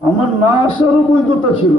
আমার না আসারও বৈধতা ছিল।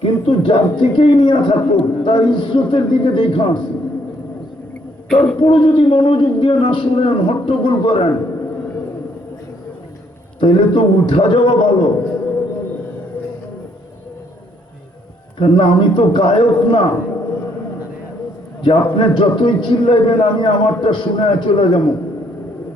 কিন্তু যার থেকেই নিয়ে থাকুক তার ইজ্জতের দিকে দেখা আসে তারপরে যদি মনোযোগ দিয়ে না শুনেন, হট্টগোল করেন, তাইলে তো উঠা যাওয়া ভালো। কেন আমি তো গায়ক না। যে আপনি যতই চিল্লাইবেন, আমি আমারটা শুনে চলে যাব।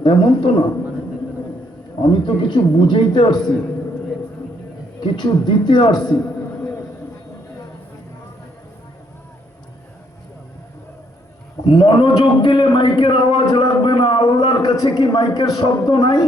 এমন তো না। আমি তো কিছু বুঝাইতে আসছি কিছু দিতে আসছি। মনোযোগ দিলে মাইকের আওয়াজ লাগবে না আল্লাহর কাছে কি মাইকের শব্দ নাই?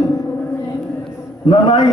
না নাই?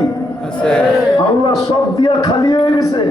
আল্লাহ সব দিয়া খালি হয়ে গেছে।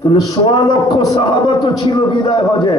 তাহলে সোয়া লক্ষ সাহাবা তো ছিল বিদায় হজে।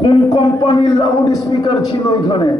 কোন কোম্পানির লাউড স্পিকার ছিল ওইখানে?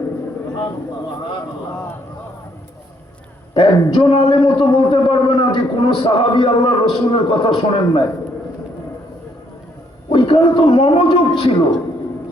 একজন আলে মতো বলতে পারবে না যে কোন সাহাবি আল্লাহ রসুলের কথা শোনেন নাই। ওইখানে তো মনোযোগ ছিল,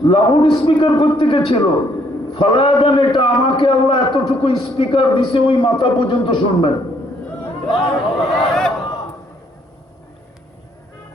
লাউড স্পিকার করতে ছিল। ফলায়াদান এটা আমাকে আল্লাহ এতটুকু স্পিকার দিছে, ওই মাথা পর্যন্ত শুনবেন।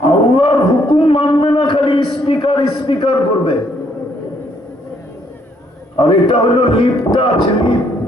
আল্লাহর হুকুম মানবে না, খালি স্পিকার স্পিকার করবে। আর এটা হলো লিপ টাচ লিপ।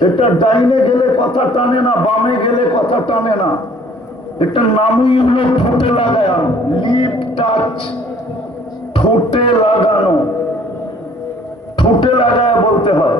এটা ডাইনে গেলে কথা টানে না, বামে গেলে কথা টানে না। এটা নামই হলো ঠোঁটে লাগানো, লিপ টাচ, ঠোঁটে লাগানো। ঠোঁটে লাগায় বলতে হয়।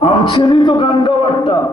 আমছেনই তো গান গাওয়ারটা।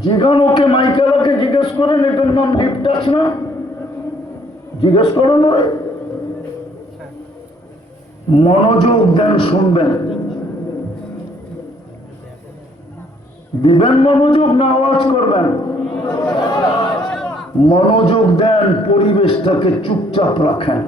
জিগান জিগানোকে মাইকেলাকে জিজ্ঞেস করেন, এটার নাম লিপ টাচ না? জিজ্ঞেস করেন ওরে মনোযোগ দেন, শুনবেন। দিবেন মনোযোগ না আওয়াজ করবেন। মনোযোগ দেন, পরিবেশটাকে চুপচাপ রাখেন।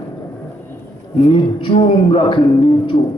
নির্জুম রাখেন, নির্জুম।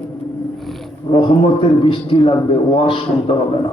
রহমতের বৃষ্টি লাগবে, ওয়াজ শুনতে হবে না।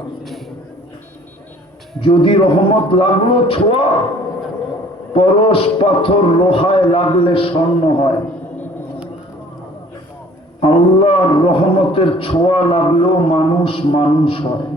যদি রহমত লাগল, ছোঁয়া। পরশ পাথর লোহায় লাগলে স্বর্ণ হয়। আল্লাহর রহমতের ছোঁয়া লাগলেও মানুষ মানুষ হয়।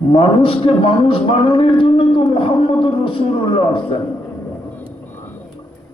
মানুষকে মানুষ বানানোর জন্য তো মোহাম্মদ রসুল্লাহ আসছেন।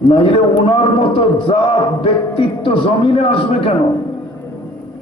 নাইলে ওনার মতো জাত, ব্যক্তিত্ব জমিনে আসবে কেন?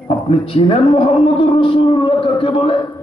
আপনি চিনেন মোহাম্মদ রসুল্লাহ কাকে বলে?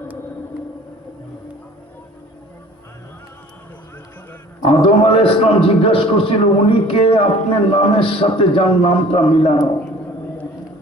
আদম আল ইসলাম জিজ্ঞাসা করছিল, উনি কে? আপনার নামের সাথে যার নামটা মিলানো?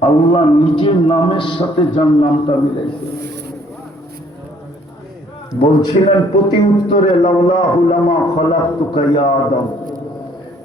আল্লাহ নিজের নামের সাথে যার নামটা মিলাইছে। বলছিলেন, প্রতি উত্তরে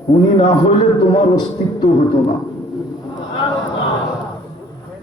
উনি না হইলে তোমার অস্তিত্ব হতো না।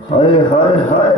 হায় হায় হায়,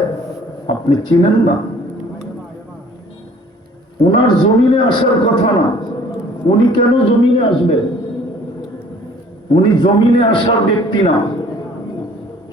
আপনি চিনেন না? ওনার জমিনে আসার উনি কেন জমিনে আসবেন? উনি জমিনে আসার ব্যক্তি না।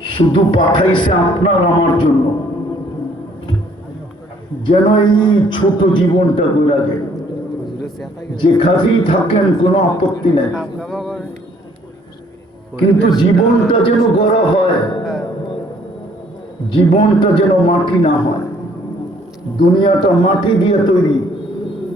শুধু পাঠাইছে আপনার আমার জন্য। যেন এই ছোট জীবনটা গোড়া যায়। যেখানেই থাকেন, কোনো আপত্তি নেই। কিন্তু জীবনটা যেন গড়া হয়, জীবনটা যেন মাটি না হয়। দুনিয়াটা মাটি দিয়ে তৈরি।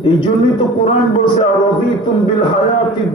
এই জন্যই তো কোরআন বলছে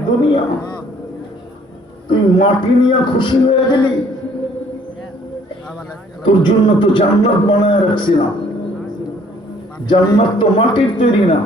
দুনিয়া। তুই মাটি নিয়ে খুশি হয়ে গেলি। তোর জন্য তো জান্নাত বানায় রাখছি না জান্নাত তো মাটির তৈরি না।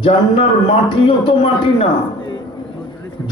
জান্নার মাটিও তো মাটি না।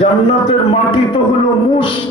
জান্নাতের মাটি তো হলো মুস্ক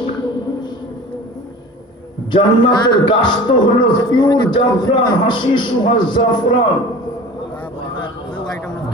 জান্নাতের গাছ তো হলো পিওর জাফরান, হাসি, সুহাস, জাফরান।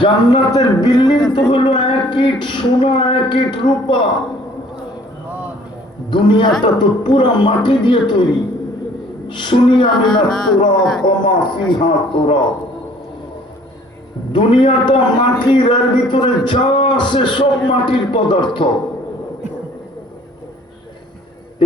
জান্নাতের বিল্ডিং তো হলো এক ইট, সোনা, এক ইট, রূপা। দুনিয়াটা তো পুরা মাটি দিয়ে তৈরি। শুনি আমি তোরা ফিহা তোরা। দুনিয়াটা মাটির এর ভিতরে যা আছে সব মাটির পদার্থ।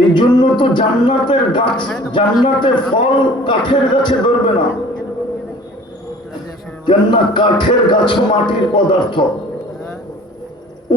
এই জন্য তো জান্নাতের গাছ, জান্নাতের ফল কাঠের গাছে ধরবে না। কেননা কাঠের গাছ মাটির পদার্থ?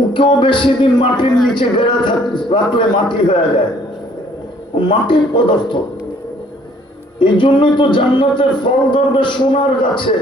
ওকেও বেশি দিন মাটির নিচে বেড়া থাক রাখলে মাটি হয়ে যায়। মাটির পদার্থ। এই জন্যই তো জান্নাতের ফল ধরবে সোনার গাছে।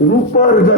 রূপার গাছে